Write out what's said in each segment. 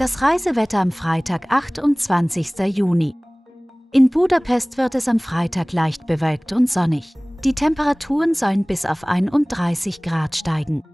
Das Reisewetter am Freitag, 28. Juni. In Budapest wird es am Freitag leicht bewölkt und sonnig. Die Temperaturen sollen bis auf 31 Grad steigen.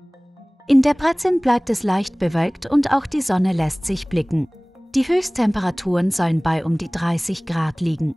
In Debrecen bleibt es leicht bewölkt und auch die Sonne lässt sich blicken. Die Höchsttemperaturen sollen bei um die 30 Grad liegen.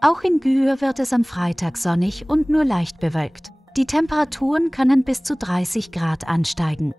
Auch in Gühe wird es am Freitag sonnig und nur leicht bewölkt. Die Temperaturen können bis zu 30 Grad ansteigen.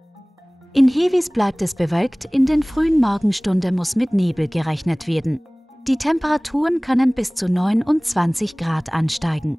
In Hevis bleibt es bewölkt, in den frühen Morgenstunden muss mit Nebel gerechnet werden. Die Temperaturen können bis zu 29 Grad ansteigen.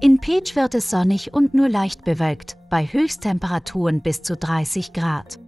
In Peach wird es sonnig und nur leicht bewölkt, bei Höchsttemperaturen bis zu 30 Grad.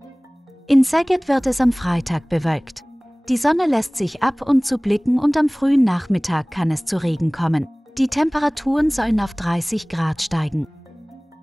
In Szeged wird es am Freitag bewölkt. Die Sonne lässt sich ab und zu blicken und am frühen Nachmittag kann es zu Regen kommen. Die Temperaturen sollen auf 30 Grad steigen.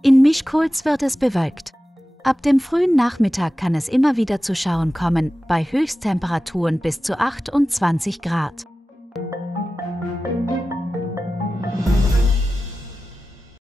In Mischkolz wird es bewölkt. Ab dem frühen Nachmittag kann es immer wieder zu Schauen kommen, bei Höchsttemperaturen bis zu 28 Grad.